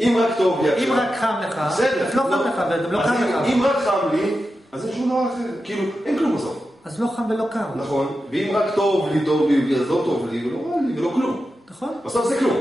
אם רק טוב לי אם עכשיו... רק חם לך, בסדר. לא חם לך, וגם לא אם- לך. אם רק חם לי, אז אין שום דבר אחר. כאילו, אין כלום בסוף. אז לא חם ולא קר. נכון? ואם רק טוב לי, טוב לי, אז לא טוב לי, ולא רע לי, ולא כלום. נכון? בסוף זה כלום.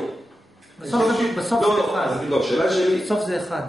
בסוף זה- בסוף לא, לא, אחד. אז לא, השאלה שלי, בסוף זה אחד.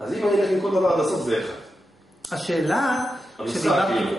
אז אם אני אלך עם כל דבר עד הסוף זה אחד. השאלה, כשדיברתי, כאילו.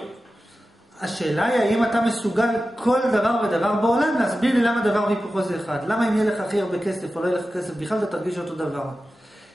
השאלה היא האם אתה מסוגל כל דבר ודבר בעולם להסביר לי למה דבר והיפוכו זה אחד. למה אם יהיה לך הכי הרבה כסף או לא יהיה לך כסף, בכלל אתה תרגיש אותו דבר.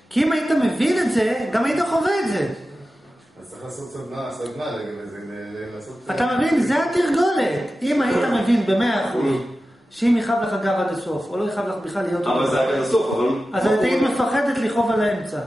כי אם היית מבין את זה, גם היית חווה את זה. אז צריך לעשות סדנה, סדנה לגבי זה, ל- לעשות... אתה מבין? זה התרגולת. אם היית מבין במאה אחוז, שאם יכאב לך גב עד הסוף, או לא יכאב לך בכלל להיות אבל זה היה עד הסוף, אבל... אז את היית מפחדת לכאוב על האמצע.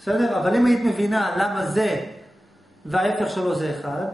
בסדר? אבל אם היית מבינה למה זה וההפך שלו זה אחד,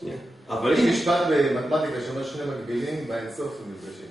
שנייה. אבל יש. משפט במתמטיקה שאומר שני מקבילים באינסוף הם נפגשים.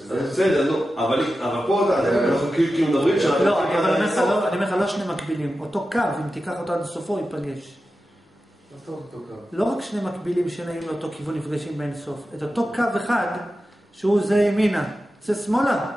אז בסדר, נו, אבל פה אתה- אנחנו כאילו כאילו מדברים שאנחנו... לא, אני אבל אומר לך בסוף. לא- אני אומר לך לא שני מקבילים. אותו קו, אם תיקח אותו עד סופו, ייפגש. לא רק שני מקבילים שנעים לאותו כיוון נפגשים באינסוף. את אותו קו אחד, שהוא זה ימינה, זה שמאלה.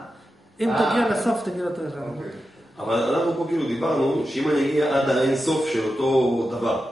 אם אה. תגיע לסוף, תגיע לאותו אחד. אוקיי. אבל אנחנו פה כאילו דיברנו שאם אני אגיע עד האין סוף של אותו דבר.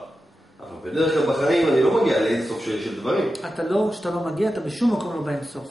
אבל בדרך כלל בחיים אני לא מגיע לאין סוף של של דברים. אתה לא, כשאתה לא מגיע, אתה בשום מקום לא באינסוף.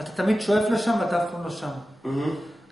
אתה תמיד שואף לשם ואתה אף פעם לא שם.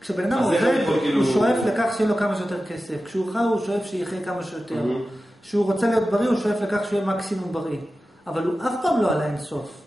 כשבן אדם עובד, כאילו- הוא שואף לכך שיהיה לו כמה שיותר כסף. כשהוא חי, הוא שואף שיחיה כמה שיותר. Mhm. כשהוא רוצה להיות בריא, הוא שואף לכך שהוא יהיה מקסימום בריא. אבל הוא אף פעם לא על האינסוף.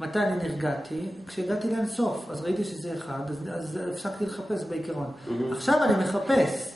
מתי אני נרגעתי? כשהגעתי לאינסוף. אז ראיתי שזה אחד, אז, אז הפסקתי לחפש בעיקרון. Mhm. עכשיו אני מחפש.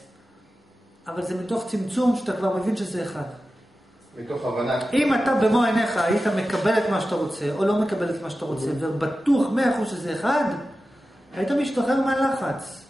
אבל זה מתוך צמצום שאתה כבר מבין שזה אחד. מתוך הבנה. אם אתה במו עיניך היית מקבל את מה שאתה רוצה, או לא מקבל את מה שאתה רוצה, ובטוח מאה אחוז שזה אחד, היית משתחרר מהלחץ.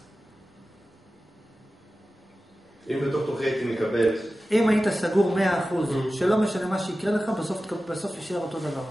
אם בתוך תוכי הייתי מקבל, אם היית סגור מאה אחוז, שלא משנה מה שיקרה לך, בסוף, יישאר אותו דבר.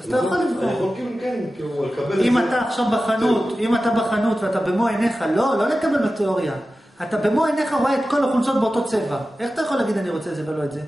אז אתה יכול אני לבחור. יכול כאילו, כן, כאילו, לקבל אם. אתה עכשיו בחנות, אם אתה בחנות ואתה במו עיניך, לא, לא לקבל בתיאוריה. אתה במו עיניך רואה את כל החולצות באותו צבע. איך אתה יכול להגיד אני רוצה את זה ולא את זה?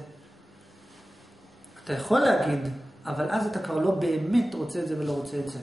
אתה יכול להגיד, אבל אז אתה כבר לא באמת רוצה את זה ולא רוצה את זה.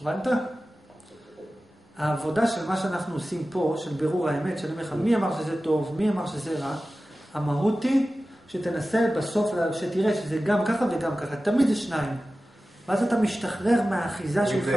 הבנת? העבודה של מה שאנחנו עושים פה, של בירור האמת, שאני אומר לך, מי אמר שזה טוב, מי אמר שזה רע, המהות היא שתנסה בסוף, שתראה שזה גם ככה וגם ככה, תמיד זה שניים. ואז אתה משתחרר מהאחיזה שלך.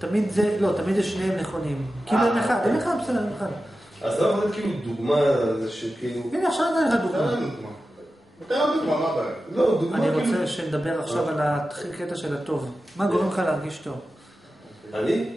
זה. תמיד זה, לא, תמיד זה שניהם נכונים. כאילו הם אחד, הם אחד, בסדר, הם אחד. אז אתה יכול לתת כאילו דוגמה לזה שכאילו... הנה, עכשיו אני אתן לך דוגמה. תן לנו דוגמה. מה הבעיה? לא, דוגמה אני כאילו... רוצה שנדבר עכשיו על הקטע של הטוב. מה גורם לך להרגיש טוב? אני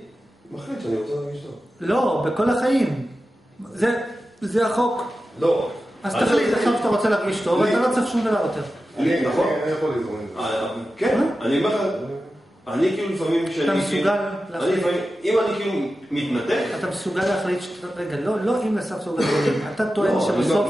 מחליט שאני רוצה להרגיש טוב. לא, בכל החיים. זה, זה החוק. לא. אז תחליט עכשיו שאתה רוצה להרגיש טוב, אתה לא צריך שום דבר יותר. לי, נכון? אני יכול לזרום עם זה. אה, כן, אני אומר לך, אני כאילו לפעמים כשאני... אתה מסוגל כאילו- להחליט? אני לפעמים, אם אני כאילו מתנתק, אתה מסוגל להחליט שאתה... רגע, לא, לא אם לסף סוג הדברים. אתה טוען לא, שבסוף...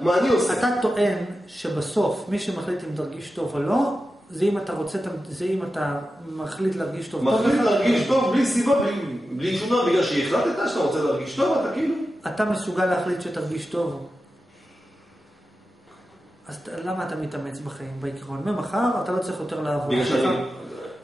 מה אני- עושה? אתה טוען שבסוף מי שמחליט אם תרגיש טוב או לא, זה אם אתה רוצה, זה אם אתה מחליט להרגיש טוב. מחליט. להרגיש טוב בלי סיבה, בלי- שום דבר, בגלל שהחלטת שאתה רוצה להרגיש טוב, אתה כאילו... אתה מסוגל להחליט שתרגיש טוב. אז למה אתה מתאמץ בחיים, בעיקרון? ממחר אתה לא צריך יותר לעבוד. בגלל שאני...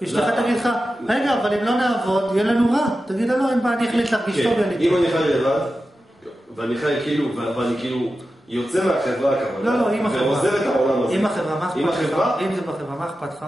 אשתך. תגיד לך, רגע, אבל אם לא נעבוד, יהיה לנו רע. תגיד לה, לא, אין בעיה, אני אחליט להרגיש טוב, יהיה כן, לי אם. אני חי לבד, ואני חי כאילו, ואני כאילו יוצא מהחברה הכוונה, לא, לא, עם החברה. ועוזב את העולם הזה. עם החברה, מה אכפת לך? החברה? אם זה בחברה, מה אכפת לך?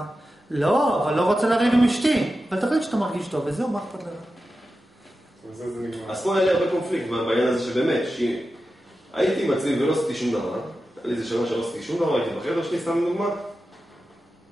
לא, אבל לא רוצה לריב עם אשתי. אבל תחליט שאתה מרגיש טוב, וזהו, מה אכפת לך? אז פה היה לי הרבה קונפליקט בעניין הזה שבאמת, שהייתי עם עצמי ולא עשיתי שום דבר, היה לי איזה שנה שלא עשיתי שום דבר, הייתי בחדר שלי, סתם דוגמה,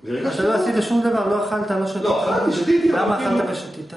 והרגשתי... אתה לא עשית שום דבר, לא אכלת, לא שתית. לא, אכלתי, שתיתי, למה כאילו- אכלת ושתית?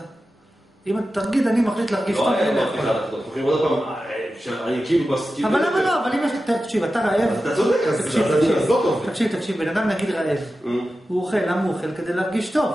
אם תגיד, אני מחליט להרגיש טוב, לא היה אני לא יכול. אנחנו הולכים עוד פעם, אה, שאני כאילו... כאילו- אבל למה לא? אבל אם יש... תקשיב, אתה רעב. אתה צודק, אז תקשיב, אני- תקשיב. לא טוב. תקשיב, תקשיב, בן אדם נגיד רעב. Mm, הוא אוכל, למה הוא אוכל? כדי להרגיש טוב,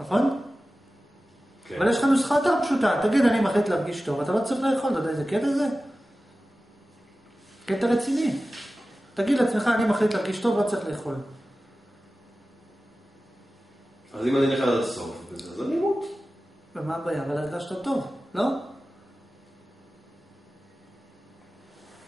נכון? כן. אבל יש לך נוסחה יותר פשוטה, תגיד אני מחליט להרגיש טוב, אתה לא צריך לאכול, אתה יודע איזה קטע זה? קטע רציני. תגיד לעצמך, אני מחליט להרגיש טוב, לא צריך לאכול. אז אם אני אלך עד הסוף, אז אני אמות. ומה הבעיה? אבל הרגשת טוב, לא?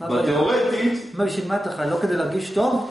בתיאורטית, מה בשביל מה אתה חי? לא כדי להרגיש טוב?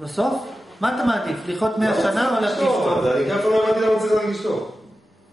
בסוף? מה אתה מעדיף, לחיות 100 שנה או להרגיש טוב? אני גם לא הבנתי למה צריך להרגיש טוב.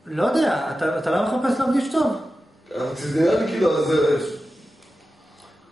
לא יודע, אתה אתה לא מחפש להרגיש טוב? זה נראה לי כאילו, זה...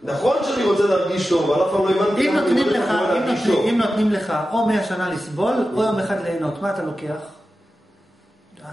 נכון שאני רוצה להרגיש טוב, אבל אף פעם לא הבנתי אם אני נותנים רוצה לך, אם נותנים-. אם נותנים לך או 100 שנה לסבול, או יום אחד ליהנות, מה אתה לוקח?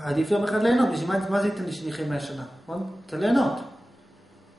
עדיף יום אחד ליהנות, בשביל מה- זה ייתן לי שנחיה 100 שנה? נכון? אתה ליהנות.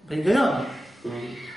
בהיגיון.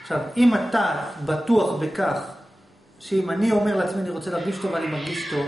עכשיו, אם אתה בטוח בכך שאם אני אומר לעצמי אני רוצה להרגיש טוב ואני מרגיש טוב,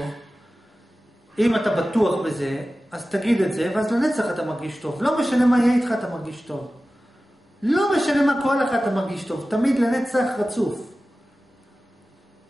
אם אתה בטוח בזה, אז תגיד את זה, ואז לנצח אתה מרגיש טוב. לא משנה מה יהיה איתך, אתה מרגיש טוב. לא משנה מה קורה לך, אתה מרגיש טוב. תמיד לנצח רצוף.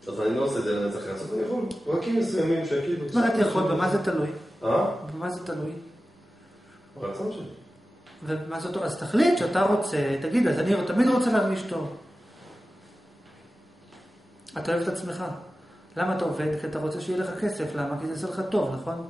אז אני לא עושה את זה לנצח לעשות, אני יכול. פרקים מסוימים שכאילו... זאת אומרת, יכול, במה זה תלוי? אה? במה זה תלוי? ברצון שלי. ומה זאת אומרת? אז תחליט שאתה רוצה, תגיד, אז אני תמיד רוצה להרגיש טוב. אתה אוהב את עצמך. למה אתה עובד? כי אתה רוצה שיהיה לך כסף. למה? כי זה יעשה לך טוב, נכון?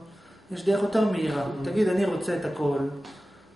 יש דרך יותר מהירה. תגיד, אני רוצה את הכל.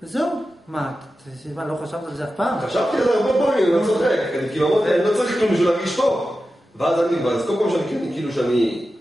וזהו. מה, אתה- מה, לא חשבת על זה אף פעם? חשבתי על זה הרבה פעמים, אני לא צוחק. אני כאילו אמרתי, אני לא צריך כלום בשביל להרגיש טוב. ואז אני, ואז כל פעם שאני כאילו- כאילו שאני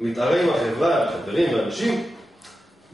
מתערה עם החברה, עם חברים ואנשים,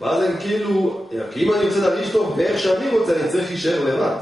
ואז הם כאילו, כי אם אני רוצה להרגיש טוב באיך שאני רוצה, אני צריך להישאר לבד.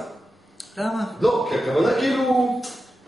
למה? לא, כי הכוונה כאילו,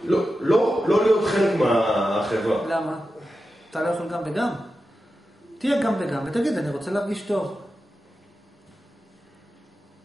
לא, לא, לא להיות חלק מהחברה. למה? אתה לא יכול גם וגם. תהיה גם וגם, ותגיד, אני רוצה להרגיש טוב.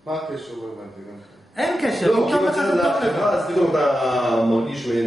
מה הקשר לא גם? אין קשר, לא, אם כי אם לך. לחברה, אז פתאום אתה מרגיש אה,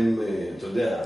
אתה יודע,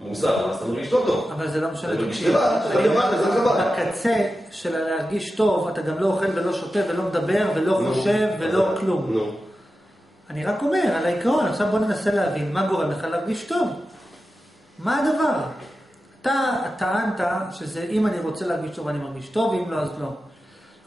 מוסר, אז אתה מרגיש לא טוב. אבל זה לא משנה, תקשיב. בקצה של להרגיש טוב, אתה גם לא אוכל ולא שותה ולא מדבר ולא חושב ולא כלום. נו. אני רק אומר, על העיקרון, עכשיו בוא ננסה להבין מה גורם לך להרגיש טוב. מה הדבר? אתה טענת שזה אם אני רוצה להרגיש טוב אני מרגיש טוב, ואם לא אז לא.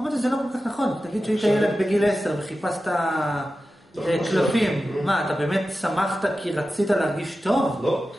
אמרתי, זה לא כל כך נכון. תגיד שהיית ילד בגיל 10 וחיפשת אה, קלפים. מה, אתה באמת שמחת כי רצית להרגיש טוב? לא.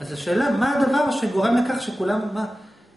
אז השאלה, מה הדבר שגורם לכך שכולם, מה,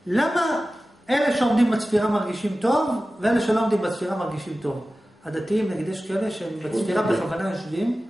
למה אלה שעומדים בצפירה מרגישים טוב, ואלה שלא עומדים בצפירה מרגישים טוב? הדתיים, נגיד, יש כאלה שהם בצפירה בכוונה יושבים,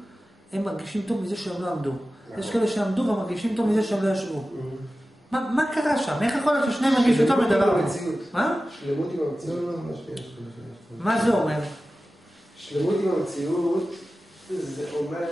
הם מרגישים טוב מזה שהם לא עמדו. יש כאלה שעמדו ומרגישים טוב מזה שהם לא ישבו. מה, מה קרה שם? איך יכול להיות ששניהם מרגישים טוב לדבר? במציאות. מה? שלמות עם המציאות. מה זה אומר? שלמות עם המציאות, זה אומר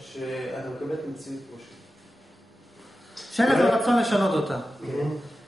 שאתה מקבל את המציאות כמו שהיא. שאין לך רצון לשנות אותה.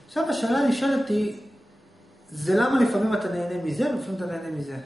עכשיו השאלה הנשאלת היא, זה למה לפעמים אתה נהנה מזה ולפעמים אתה נהנה מזה.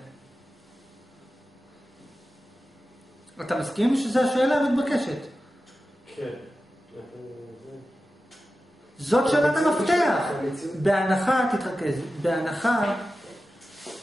אתה מסכים שזו השאלה המתבקשת? כן. זאת שאלת המפתח. בהנחה, תתרכז, בהנחה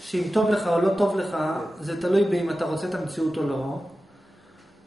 שאם טוב לך או לא טוב לך, זה תלוי באם אתה רוצה את המציאות או לא,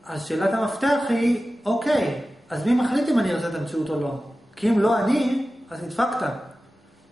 אז שאלת המפתח היא, אוקיי, אז מי מחליט אם אני רוצה את המציאות או לא? כי אם לא אני, אז נדפקת.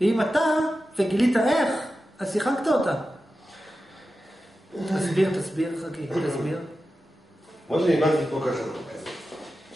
ואם אתה, וגילית איך, אז שיחקת אותה. תסביר, תסביר, חכי, תסביר. מה שאני הבנתי פה ככה,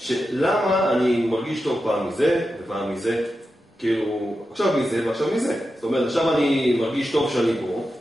שלמה אני מרגיש טוב פעם מזה ופעם מזה, כאילו, עכשיו מזה ועכשיו מזה. זאת אומרת, עכשיו אני מרגיש טוב שאני פה,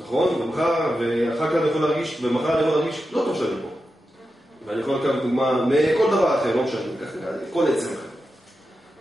נכון? ומחר, ואחר כך אני יכול להרגיש, ומחר אני יכול להרגיש לא טוב שאני פה. ואני יכול לקחת דוגמה מכל דבר אחר, לא משנה, כל עצם אחר.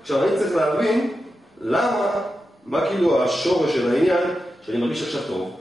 עכשיו, אני צריך להבין למה, מה כאילו השורש של העניין, שאני מרגיש עכשיו טוב,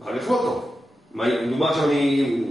ואחר כך לא טוב. מה, דוגמה עכשיו אני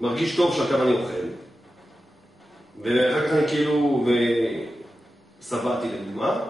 מרגיש טוב שעכשיו אני אוכל, ואחר כך אני כאילו, ושבעתי לדוגמה,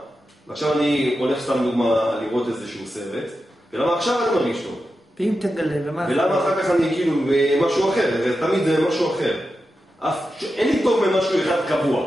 ועכשיו אני הולך סתם דוגמה לראות איזשהו סרט, ולמה עכשיו אני מרגיש טוב? ואם תגלה, ומה... ולמה אחר כך אני כאילו במשהו אחר, תמיד זה משהו אחר. אף, אין לי טוב במשהו אחד קבוע.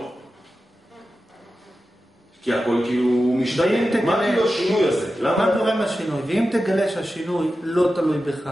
כי הכל כאילו משתנה. מה כאילו השינוי הזה? מה למה? גורם לשינוי? ואם תגלה שהשינוי לא תלוי בך,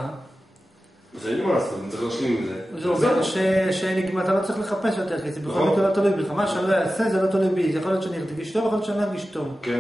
אז אין לי מה לעשות, אני צריך להשלים עם זה. זה אומר שנגמר, אתה לא צריך לחפש יותר, כי זה בכל נכון. מקרה לא תלוי בך. מה שאני לא אעשה זה לא תלוי בי. זה יכול להיות שאני ארגיש טוב, יכול להיות שאני לא ארגיש טוב. כן.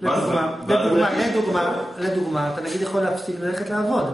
מה זה? לדוגמה, לדוגמה, אתה נגיד יכול להפסיק ללכת לעבוד.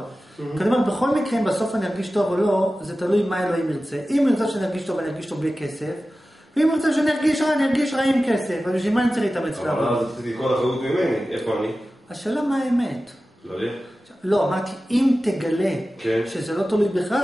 אומר, בכל מקרה, אם בסוף אני ארגיש טוב או לא, זה תלוי מה אלוהים ירצה. אם ירצה שאני ארגיש טוב, אני ארגיש טוב בלי כסף. ואם ירצה שאני ארגיש רע, אני ארגיש רע עם כסף. אז בשביל מה אני צריך להתאמץ אבל לעבוד? אז עשיתי כל אחריות ממני, איפה אני? השאלה מה האמת. לא. לא, אמרתי, אם תגלה כן. שזה לא תלוי בך,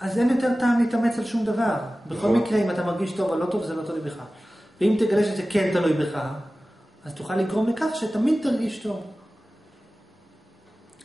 אז אין יותר טעם להתאמץ על שום דבר. בכל נכון. מקרה, אם אתה מרגיש טוב או לא טוב, זה לא תלוי בך. ואם תגלה שזה כן תלוי בך, אז תוכל לגרום לכך שתמיד תרגיש טוב.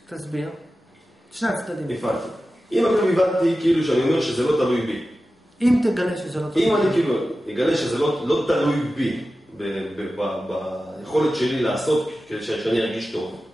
תסביר. שני הצדדים. הבנתי. אם עכשיו הבנתי כאילו שאני אומר שזה לא תלוי בי. אם תגלה שזה לא טוב. אם אני כאילו אגלה שזה לא, לא תלוי בי, ביכולת שלי לעשות שאני ארגיש טוב,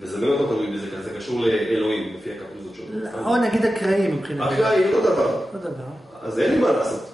וזה לא תלוי בי, זה, קשור לאלוהים, לפי הקפוזות שלו. או נגיד אקראי מבחינתי. אחרי אותו דבר. אותו דבר. אז אין לי מה לעשות.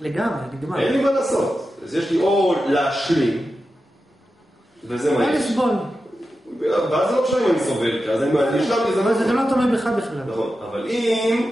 לגמרי, נגמר. אין לי מה לעשות. אז יש לי או להשלים, וזה מה יש. לסבול? ואז לא משנה אם אני סובל, כי אז אני אני השלמתי, זה אבל לא זה גם לא תלוי בך בכלל. נכון, אבל אם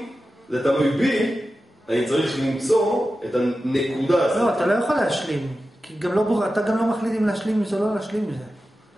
זה תלוי בי, אני צריך למצוא את הנקודה הזאת. לא, אתה לא יכול להשלים. כי גם לא ברור, אתה גם לא מחליט אם להשלים מזה או לא להשלים מזה.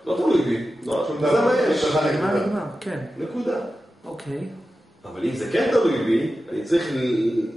לא תלוי בי. לא, שום דבר. זה מה יש. לא, נגמר, כן. נקודה. אוקיי. אבל אם זה כן תלוי בי, אני צריך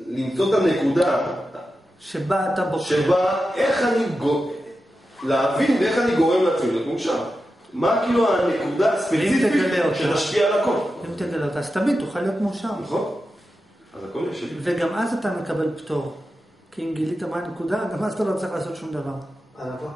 למצוא את הנקודה שבה אתה בוחר. שבה איך אני גו... להבין ואיך אני גורם לעצמי להיות מאושר. מה כאילו הנקודה הספציפית. שתשפיע על הכל. אם תגלה אותה, אז תמיד תוכל להיות מאושר. נכון? אז הכל יש. וגם אז אתה מקבל פטור. כי אם גילית מה הנקודה, גם אז אתה לא צריך לעשות שום דבר. ענווה.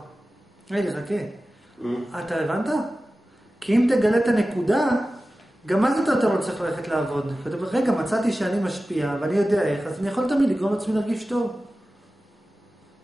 רגע, חכה. אתה הבנת? כי אם תגלה את הנקודה, גם אז אתה יותר לא צריך ללכת לעבוד. אתה אומר, רגע, מצאתי שאני משפיע, ואני יודע איך, אז אני יכול תמיד לגרום לעצמי להרגיש טוב.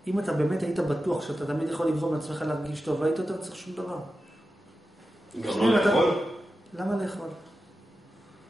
אם אתה באמת היית בטוח שאתה תמיד יכול לגרום לעצמך להרגיש טוב, לא היית יותר צריך שום דבר. גם לא לאכול. למה לאכול?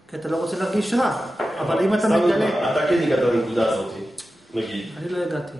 כי אתה לא רוצה להרגיש רע. אבל אם אתה מגלה... אתה כן הגעת לנקודה הזאת, נגיד. אני לא הגעתי.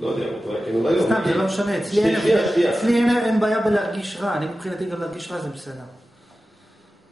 לא יודע, אולי כן, אולי לא. סתם, נגיד. זה לא משנה. אצלי אין בעיה בלהרגיש רע. אני מבחינתי גם להרגיש רע זה בסדר.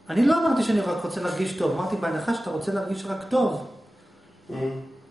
אני לא אמרתי שאני רק רוצה להרגיש טוב. אמרתי, בהנחה שאתה רוצה להרגיש רק טוב,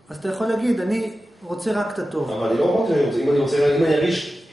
אז אתה יכול להגיד, אני רוצה רק את הטוב. אבל אני לא רוצה, אם אני רוצה, אם אני ארגיש...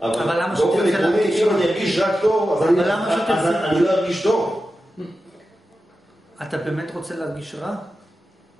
אבל למה שתרצה עקרוני, להרגיש אם? אני ארגיש רק טוב, אז? אני לא ארגיש טוב. אתה באמת רוצה להרגיש רע?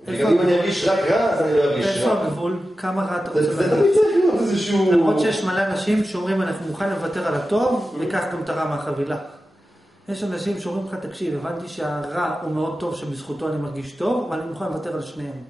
איפה אם אני? ארגיש רק רע, אז אני לא ארגיש איפה רע. הגבול? כמה רע אתה זה רוצה זה? תמיד צריך להיות איזשהו... למרות שיש מלא אנשים שאומרים, אנחנו מוכן לוותר על הטוב, וקח גם את הרע מהחבילה. יש אנשים שאומרים לך, תקשיב, הבנתי שהרע הוא מאוד טוב, שבזכותו אני מרגיש טוב, אבל אני מוכן לוותר על שניהם.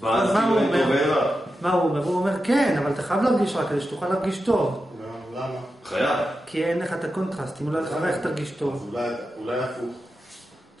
ואז מה הוא אומר? מה הוא אומר? הוא אומר, כן, אבל אתה חייב להרגיש רע כדי שתוכל להרגיש טוב. לא, למה? חייב. כי אין לך את הקונטרסט, אם לא יהיה לך רע, איך תרגיש טוב? אולי הפוך.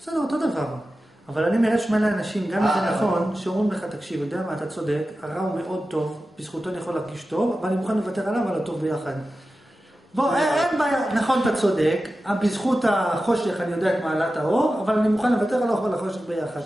בסדר, אותו דבר. אבל אני מראה שמלא אנשים, גם אם זה אה. נכון, שאומרים לך, תקשיב, יודע מה, אתה צודק, הרע הוא מאוד טוב, בזכותו אני יכול להרגיש טוב, אבל אני מוכן לוותר עליו ועל הטוב ביחד. בוא, אין, בעיה, נכון, אתה צודק, אה, בזכות החושך אני יודע את מעלת האור, אבל אני מוכן לוותר על האור ועל החושך ביחד.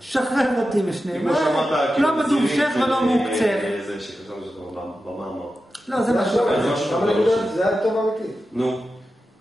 שחרר- אותי משניהם. כמו שאמרת, כאילו, לא מדובשך ולא של, מוקצה. אה, זה שכתבנו שזה במאמר. לא, זה משהו. זה משהו? זה היה טוב אמיתי. נו.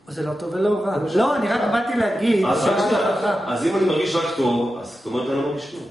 זה לא טוב ולא רע. לא, אני רק באתי להגיד, אז אם אני מרגיש רק טוב, אז זאת אומרת אני לא מרגיש כלום.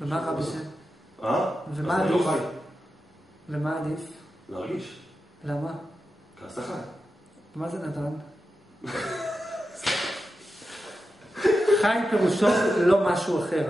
ומה רע בזה? אה? ומה עדיף? ומה עדיף? להרגיש. למה? אתה חי. מה זה נתן? חי פירושו לא משהו אחר.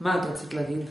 מה את רצית להגיד?